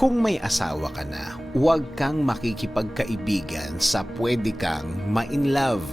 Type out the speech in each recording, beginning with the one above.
Kung may asawa ka na, huwag kang makikipagkaibigan sa pwede kang ma-in love.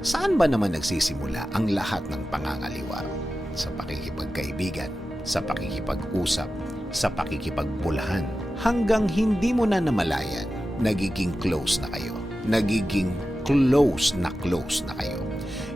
Saan ba naman nagsisimula ang lahat ng pangangaliwa? Sa pakikipagkaibigan, sa pakikipag-usap, sa pakikipagbulahan. Hanggang hindi mo na namalayan, nagiging close na kayo. Nagiging close na close na kayo.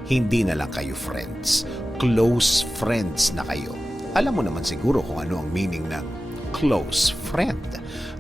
Hindi na lang kayo friends. Close friends na kayo. Alam mo naman siguro kung ano ang meaning ng close friend.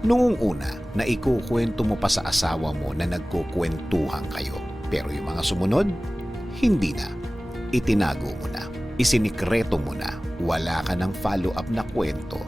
Noong una, na ikukwento mo pa sa asawa mo na nagkukwentuhan kayo. Pero yung mga sumunod, hindi na. Itinago mo na. Isinikreto mo na. Wala ka ng follow-up na kwento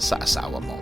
sa asawa mo.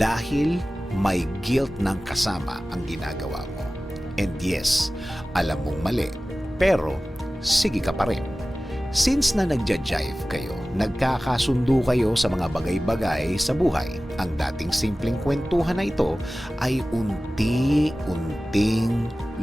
Dahil may guilt ng kasama ang ginagawa mo. And yes, alam mong mali. Pero, sige ka pa rin. Since na nagja-jive kayo, nagkakasundo kayo sa mga bagay-bagay sa buhay, ang dating simpleng kwentuhan na ito ay unti-unting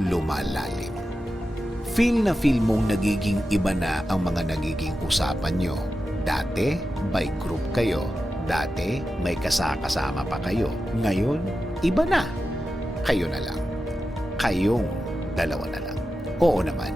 lumalalim. Feel na feel mong nagiging iba na ang mga nagiging usapan nyo. Dati, by group kayo. Dati, may kasakasama pa kayo. Ngayon, iba na. Kayo na lang. Kayong dalawa na lang. Oo naman,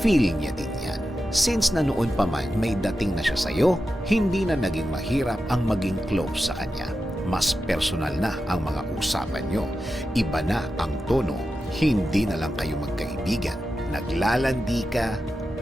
feel niya din yan. Since na noon pa man may dating na siya sa'yo, hindi na naging mahirap ang maging close sa kanya. Mas personal na ang mga usapan nyo. Iba na ang tono. Hindi na lang kayo magkaibigan. Naglalandi ka,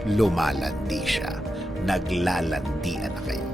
lumalandi siya. Naglalandian na kayo.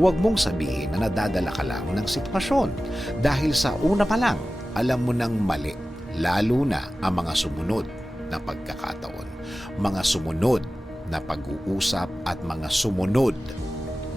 Huwag mong sabihin na nadadala ka lang ng sitwasyon dahil sa una pa lang, alam mo nang mali, lalo na ang mga sumunod na pagkakataon. Mga sumunod na pag-uusap at mga sumunod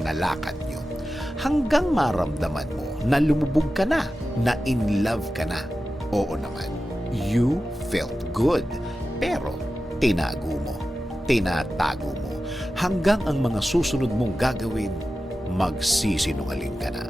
na lakad nyo. Hanggang maramdaman mo na lumubog ka na, na in love ka na. Oo naman, you felt good. Pero tinago mo, tinatago mo. Hanggang ang mga susunod mong gagawin, magsisinungaling ka na.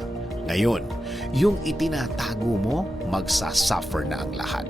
Ngayon, yung itinatago mo, magsasuffer na ang lahat.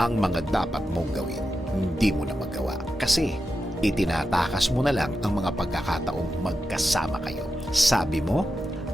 Ang mga dapat mong gawin, hindi mo na magawa. Kasi itinatakas mo na lang ang mga pagkakataong magkasama kayo. Sabi mo,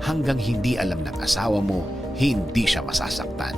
hanggang hindi alam ng asawa mo, hindi siya masasaktan.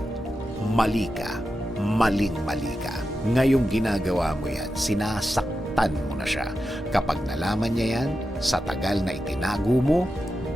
Mali ka, maling-mali ka. Ngayong ginagawa mo yan, sinasaktan mo na siya. Kapag nalaman niya yan, sa tagal na itinago mo,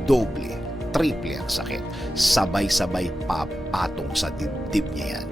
doble, triple ang sakit. Sabay-sabay papatong sa dibdib niya yan.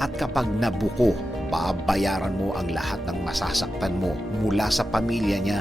At kapag nabuko, babayaran mo ang lahat ng masasaktan mo mula sa pamilya niya.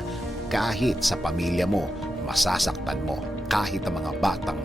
Kahit sa pamilya mo masasaktan mo. Kahit ang mga batang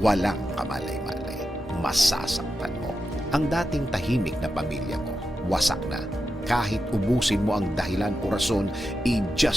walang kamalay-malay masasaktan mo. Ang dating tahimik na pamilya mo wasak na. Kahit ubusin mo ang dahilan o rason i-just